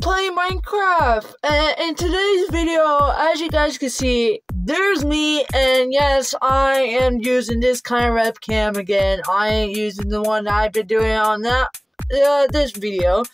playing Minecraft. And in today's video, as you guys can see, there's me, and yes, I am using this kind of webcam again. I ain't using the one I've been doing on that uh, this video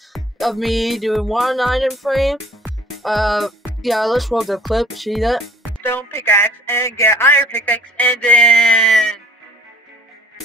of me doing one item frame. Uh, yeah, let's roll the clip. See that? Stone pickaxe and get iron pickaxe, and then.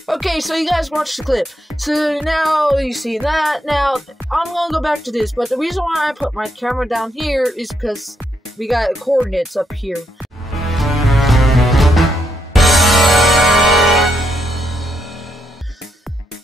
Okay, so you guys watched the clip. So now you see that. Now I'm gonna go back to this, but the reason why I put my camera down here is because we got coordinates up here.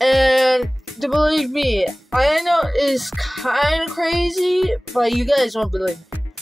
And to believe me, I know it's kind of crazy, but you guys won't believe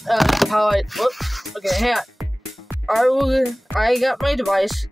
uh, how I. Whoops. Okay, hang on. I will. I got my device.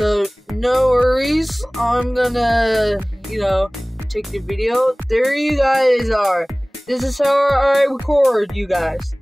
So no worries. I'm gonna, you know, take the video. There you guys are. This is how I record you guys.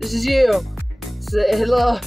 This is you. Say hello.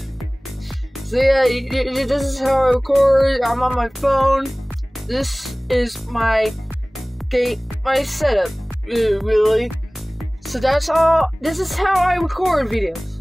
So yeah, this is how I record. I'm on my phone. This is my gate, my setup, really. So that's all. This is how I record videos.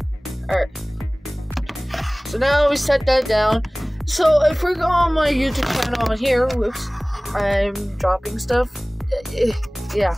Alright. So now we set that down. So if we go on my YouTube channel here, whoops, I'm dropping stuff. Eh, yeah,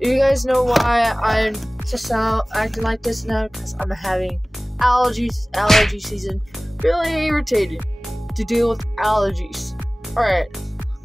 you guys know why I'm just now acting like this now because I'm having allergies, allergy season. Really irritated to deal with allergies. All right,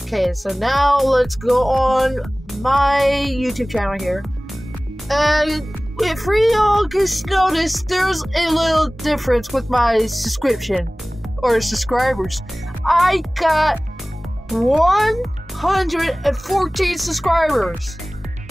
okay, so now let's go on my YouTube channel here, and if we all just notice, there's a little difference with my subscription subscribers. I got 114 subscribers.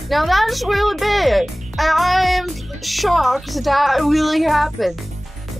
Now that's really big. And I am shocked that really happened.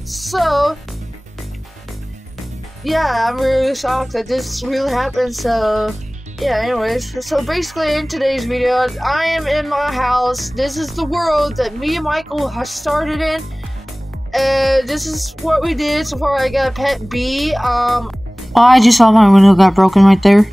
So, yeah, I'm really shocked that this really happened. So, yeah, anyways. So basically, in today's video, I am in my house. This is the world that me and Michael have started in uh, this is what we did so far. I got a pet bee. Um, oh, I just saw my window got broken right there.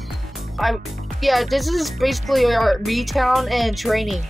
I'm, yeah, this is basically our bee town and training.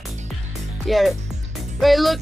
Yeah. Wait, look.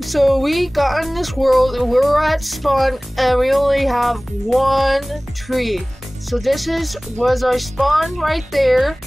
So we got in this world. We're at spawn, and we only have one tree. So this is was our spawn right there.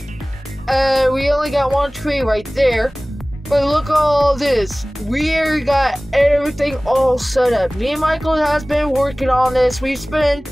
Uh, we only got one tree right there. But look at all this. We got everything all set up. Me and Michael has been working on this. We spent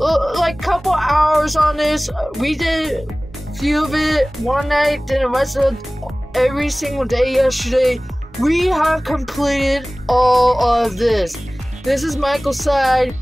uh, like a couple hours on this. We did a few of it one night, then the rest of every single day yesterday. We have completed all of this. This is Michael's side.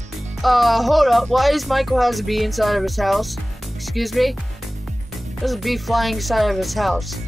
Uh, hold up. Why is Michael has a bee inside of his house? Excuse me? There's a bee flying inside of his house.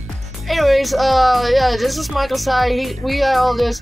Anyways, uh, yeah, this is Michael's side. He, we got all this.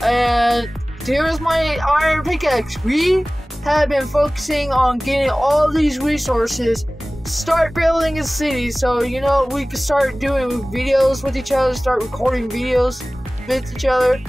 And here's my iron pickaxe. We have been focusing on getting all these resources, start building a city, so, you know, we can start doing videos with each other, start recording videos with each other.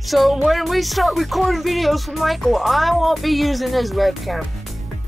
So when we start recording videos with Michael, I won't be using his webcam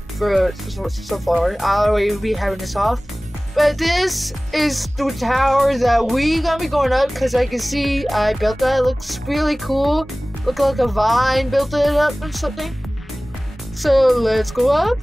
for so, so far. I'll be having this off. But this is the tower that we gonna be going up because I can see I built that. It looks really cool. Look like a vine built it up or something. So let's go up.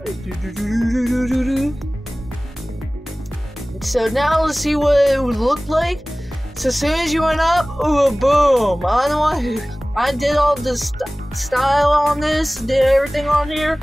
So now let's see what it would look like. So as soon as you went up, ooh, boom. I. I did all the st style on this, did everything on here.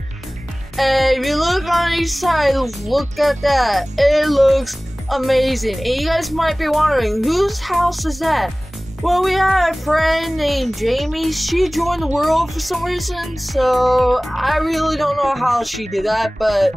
And if you look on each side, look at that. It looks amazing. And you guys might be wondering, whose house is that? Well, we had a friend named Jamie. She joined the world for some reason, so I really don't know how she did that, but...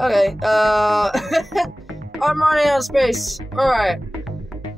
Okay, uh... I'm running out of space. Alright.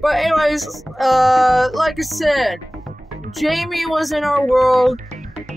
But anyways, uh, like I said, Jamie was in our world.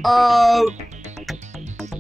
Uh,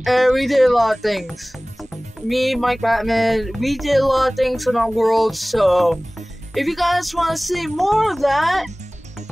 and we did a lot of things. Me, Mike Batman, we did a lot of things in our world, so if you guys want to see more of that,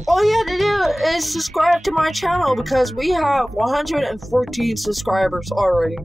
all you have to do is subscribe to my channel because we have 114 subscribers already.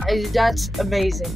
I, that's amazing.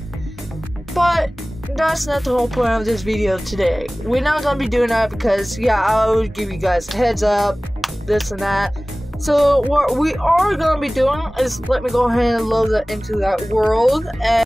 But that's not the whole point of this video today. We're not gonna be doing that because, yeah, I will give you guys heads up, this and that. So what we are gonna be doing is let me go ahead and load that into that world and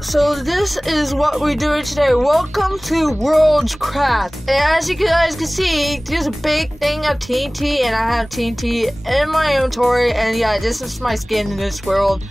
so this is what we're doing today. Welcome to World's Craft. And as you guys can see, there's a big thing of TNT and I have TNT in my inventory. And yeah, this is my skin in this world.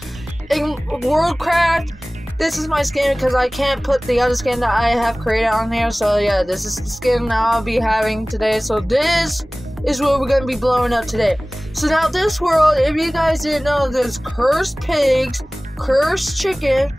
In Worldcraft, this is my skin because I can't put the other skin that I have created on here. So yeah, this is the skin that I'll be having today. So this is what we're to be blowing up today. So now this world, if you guys didn't know, there's cursed pigs, cursed chicken,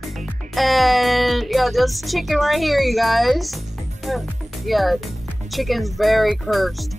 and yeah, this chicken right here, you guys. Yeah, chicken's very cursed.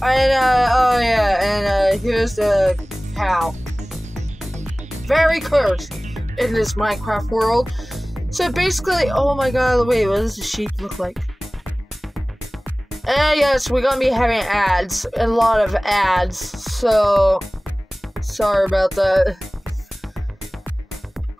And uh, oh yeah, and uh, here's the cow. Very cursed in this Minecraft world. So basically, oh my god, wait, what does the sheep look like? And yes, we're gonna be having ads, a lot of ads. So sorry about that.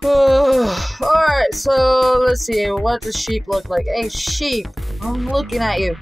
Alright, so let's see. What does sheep look like? Hey, sheep. I'm looking at you.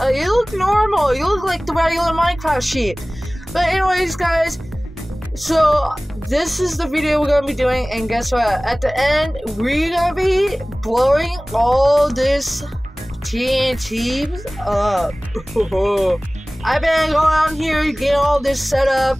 Uh, you look normal. You look like the regular Minecraft sheep. But anyways, guys. So, this is the video we're to be doing. And guess what? At the end, we're to be blowing all this TNT up. I've been going out here, getting all this set up.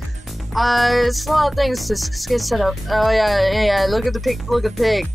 Uh, it's a lot of things to get set up. Oh yeah, yeah, yeah. Look at the pig. Look at the pig.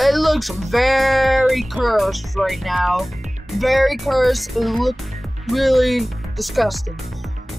It looks very cursed right now. Very cursed. It looks really disgusting.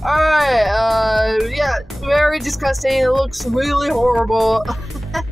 Alright, uh, yeah, very disgusting. It looks really horrible.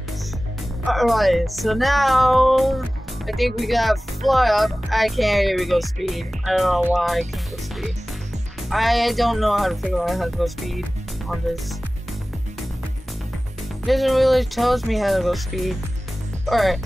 Alright, so now I think we gotta fly up. I can't even go speed. I don't know why I can't go speed. I don't know how to figure out how to go speed on this. It doesn't really tells me how to go speed. Alright.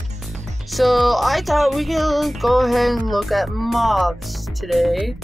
So I thought we could go ahead and look at mobs today.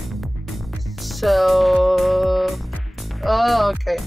So oh okay.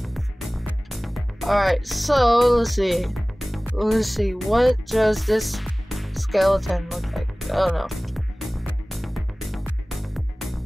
Alright, so let's see. Let's see, what does this skeleton look like? I don't know.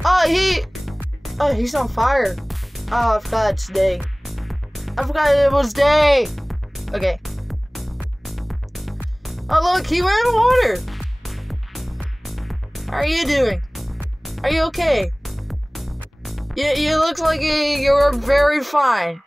Oh he Oh he's on fire. Oh I forgot it's day. I forgot it was day. Okay. Oh look, he in water. How are you doing? Are you okay? You, you look like you're very fine.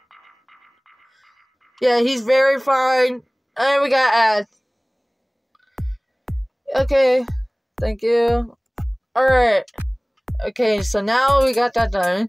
Yeah, he's very fine. And we got ads. Okay. Thank you. Alright. Okay, so now we got that done.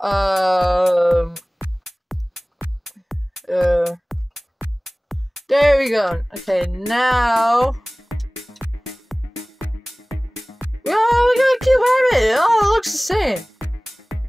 Um... Uh, there we go. Okay, now. Oh, we got a cute rabbit. Oh, it looks the same.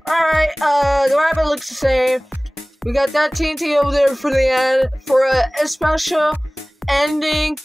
Alright, uh, the rabbit looks the same. We got that TNT over there for the end, for a, a special ending.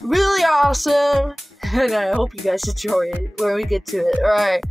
Really awesome. And I hope you guys enjoy it when we get to it. Alright.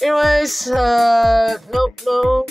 Anyways, uh, nope, no.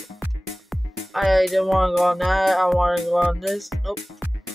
I didn't want to go on that. I want to go on this. Nope.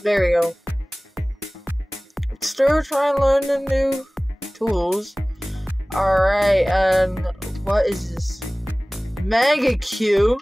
There we go. Still trying to learn the new tools. Alright, and what is this? Mega Q.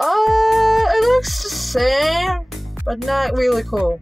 Uh, it looks the same, but not really cool.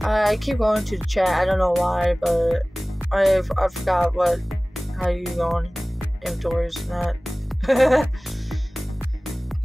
I keep going to the chat. I don't know why, but I I forgot what how you go on inventories and that.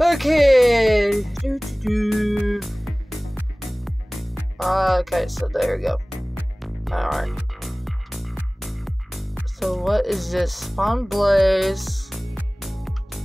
okay. Uh, okay, so there we go. Alright. So what is this? Spawn Blaze.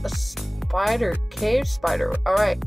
A spider. Cave spider. Alright.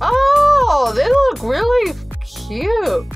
Oh, they look really cute.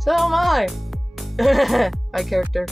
So am I. My character.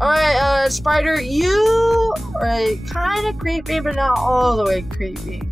Alright, uh, Spider, you are kind of creepy, but not all the way creepy.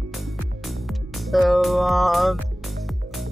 So, um,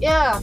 yeah.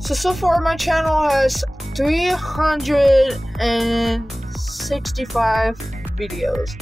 So, so far my channel has 365 videos.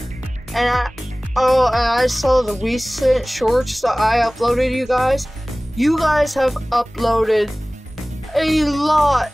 And I, oh, and I saw the recent shorts that I uploaded, you guys. You guys have uploaded a lot.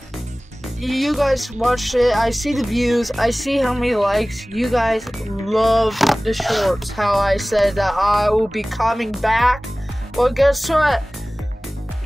You guys watched it. I see the views. I see how many likes. You guys love the shorts. How I said that I will be coming back. Well, guess what?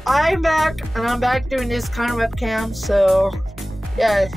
I'm back, and I'm back doing this kind of webcam. So, yeah.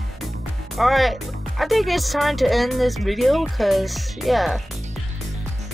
Alright, I think it's time to end this video because, yeah,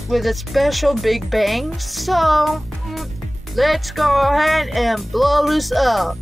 with a special Big Bang. So, mm, let's go ahead and blow this up.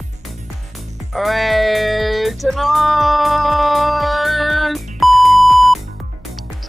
Alright, tonight.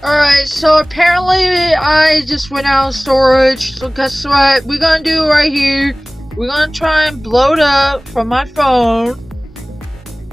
Alright, so apparently I just went out of storage. So guess what? We're gonna do right here. We're gonna try and blow it up from my phone.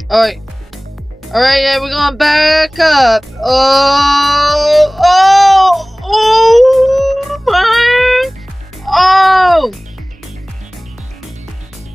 Alright. Alright, yeah, we're gonna back up. Oh, oh, oh my. Oh.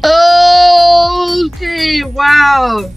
Okay, wow.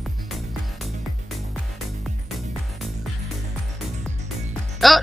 Oh.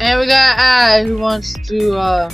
And we got Ad who wants to uh,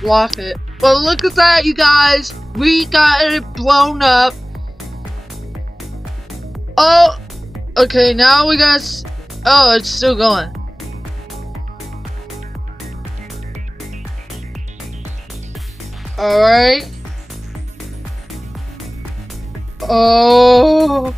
block it. But look at that, you guys. We got it blown up. Oh, okay, now we got. Oh, it's still going. Alright. Oh.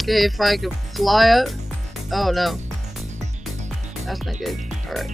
Okay, if I could fly up. Oh no. That's not good. Alright.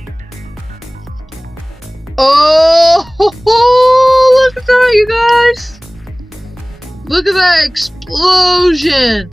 Oh, look at that, you guys. Look at that explosion!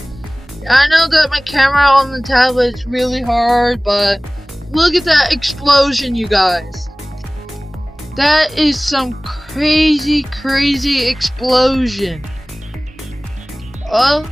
I know that my camera on the tablet is really hard, but look at that explosion, you guys. That is some crazy, crazy explosion. Well,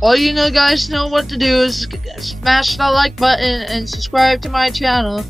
all you know guys know what to do is smash that like button and subscribe to my channel.